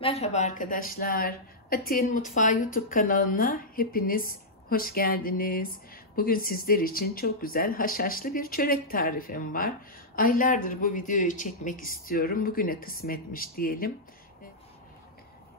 Merhaba arkadaşlar. Atiye'nin Mutfağı YouTube kanalına hepiniz hoş geldiniz. Bugün sizler için çok güzel haşhaşlı bir çörek tarifim var. Aylardır bu videoyu çekmek istiyorum. Bugüne kısmetmiş diyelim.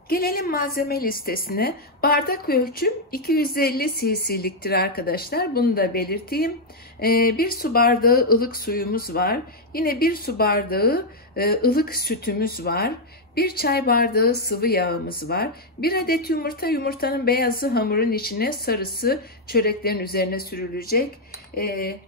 Gelelim malzeme listesine. Bardak ölçüm 250 cc'liktir arkadaşlar. Bunu da belirteyim. Ee, bir su bardağı ılık suyumuz var. Yine bir su bardağı e, ılık sütümüz var. Bir çay bardağı sıvı yağımız var. Bir adet yumurta, yumurtanın beyazı hamurun içine, sarısı çöreklerin üzerine sürülecek. 10 ee,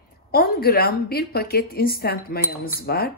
gram bir paket instant mayamız var.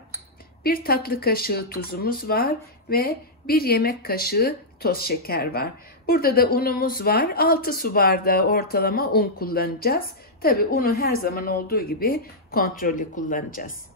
Bir tatlı kaşığı tuzumuz var ve bir yemek kaşığı toz şeker var. Burada da unumuz var. 6 su bardağı ortalama un kullanacağız. Tabi unu her zaman olduğu gibi kontrollü kullanacağız.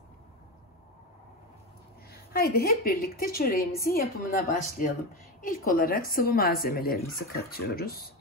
Haydi hep birlikte çöreğimizin yapımına başlayalım. İlk olarak sıvı malzemelerimizi katıyoruz.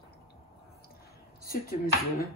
Sütümüzü,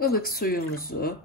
ılık suyumuzu,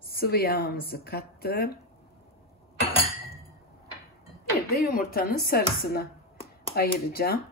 sıvı yağımızı kattım. Bir de yumurtanın sarısını ayıracağım.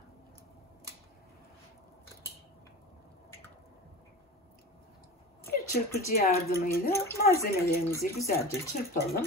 Bir çırpıcı yardımıyla malzemelerimizi güzelce çırpalım.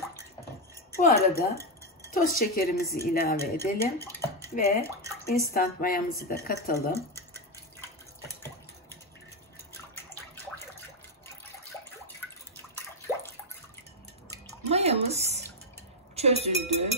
Bu arada toz şekerimizi ilave edelim ve instant mayamızı da katalım. Mayamız çözüldü.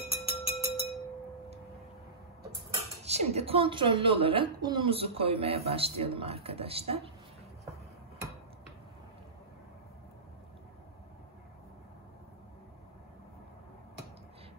Şimdi kontrollü olarak unumuzu koymaya başlayalım arkadaşlar.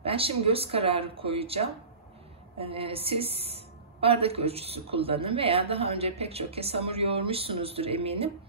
Ben şimdi göz kararı koyacağım. Ee, siz bardak ölçüsü kullanın veya daha önce pek çok kez hamur yoğurmuşsunuzdur eminim.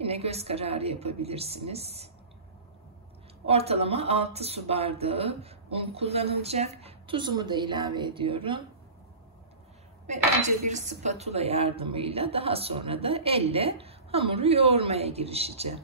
Yine göz kararı yapabilirsiniz. Ortalama 6 su bardağı un kullanılacak. Tuzumu da ilave ediyorum. Ve önce bir spatula yardımıyla daha sonra da elle hamuru yoğurmaya girişeceğim.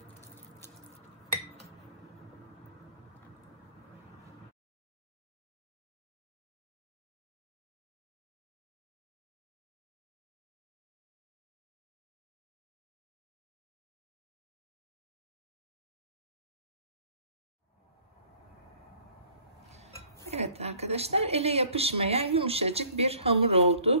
Evet arkadaşlar ele yapışmayan yumuşacık bir hamur oldu.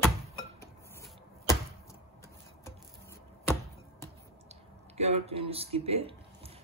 Gördüğünüz gibi.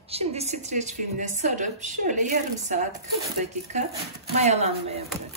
Şimdi streç filmle sarıp şöyle yarım saat 40 dakika mayalanmaya bırakın.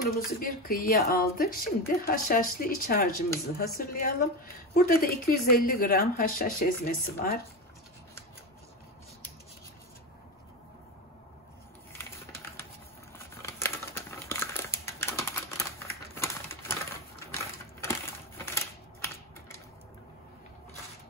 Hamurumuzu bir kıyıya aldık. Şimdi haşhaşlı iç harcımızı hazırlayalım. Burada da 250 gram haşhaş ezmesi var.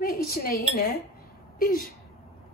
Ve içine yine bir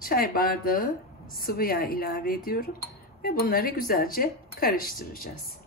çay bardağı sıvı yağ ilave ediyorum. Ve bunları güzelce karıştıracağız.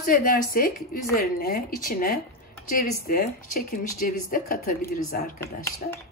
Arzu edersek üzerine içine ceviz de çekilmiş ceviz de katabiliriz arkadaşlar.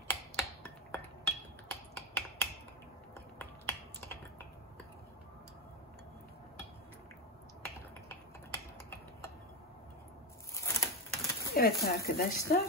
Evet arkadaşlar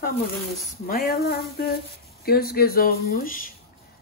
hamurumuz mayalandı. Göz göz olmuş.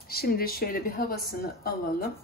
Şimdi şöyle bir havasını alalım.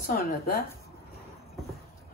Sonra da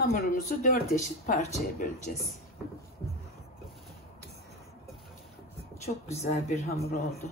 hamurumuzu dört eşit parçaya böleceğiz. Çok güzel bir hamur oldu.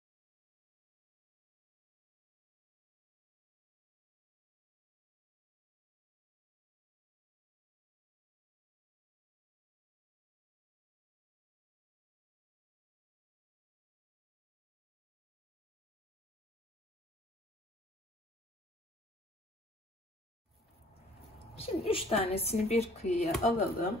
Şimdi üç tanesini bir kıyıya alalım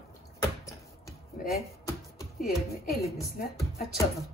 ve diğerini elimizle açalım.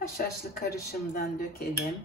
haşhaşlı karışımdan dökelim.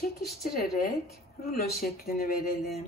Çekiştirerek rulo şeklini verelim.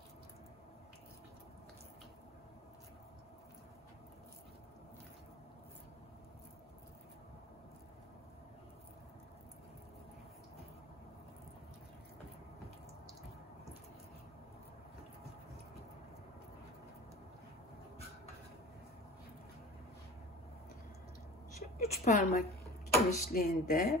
Şu üç parmak genişliğinde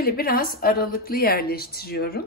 Şöyle biraz aralıklı yerleştiriyorum.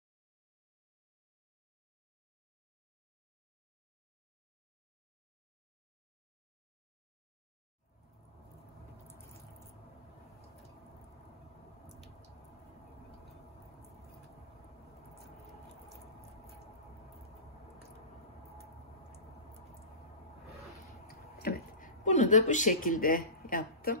Evet. Bunu da bu şekilde yaptım.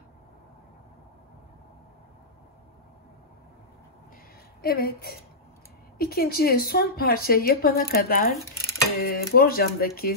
Evet. İkinci son parça yapana kadar e, borcamdaki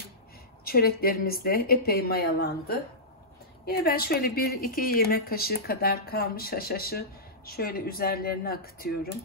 çöreklerimiz de epey mayalandı. Yine ben şöyle bir iki yemek kaşığı kadar kalmış haşhaşı şöyle üzerlerine akıtıyorum.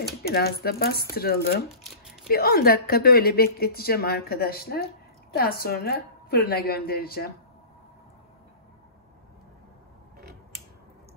Şöyle biraz da bastıralım. Bir 10 dakika böyle bekleteceğim arkadaşlar. Daha sonra fırına göndereceğim.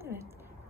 Evet.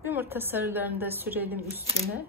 Yumurta sarılarını da sürelim üstüne.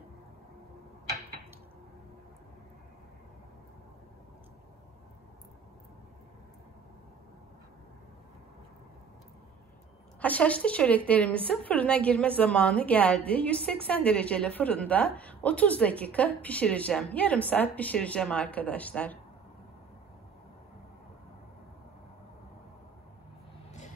Haşhaşlı çöreklerimizin fırına girme zamanı geldi. 180 dereceli fırında 30 dakika pişireceğim. Yarım saat pişireceğim arkadaşlar.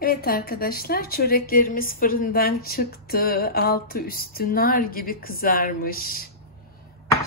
Evet arkadaşlar çöreklerimiz fırından çıktı. Altı üstü nar gibi kızarmış.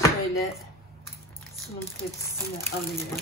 Şöyle sunum tepsisine alıyorum.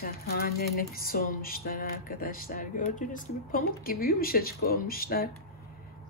Şahane nefis olmuşlar arkadaşlar. Gördüğünüz gibi pamuk gibi yumuşacık olmuşlar.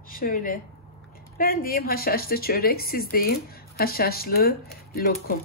Şöyle. Ben diyeyim haşhaşlı çörek, siz deyin haşhaşlı lokum.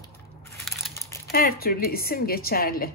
Her türlü isim geçerli.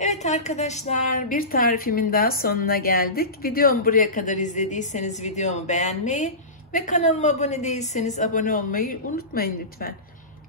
Evet arkadaşlar bir tarifimin daha sonuna geldik. Videomu buraya kadar izlediyseniz videomu beğenmeyi ve kanalıma abone değilseniz abone olmayı unutmayın lütfen.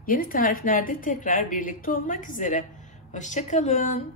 Yeni tariflerde tekrar birlikte olmak üzere. Hoşçakalın.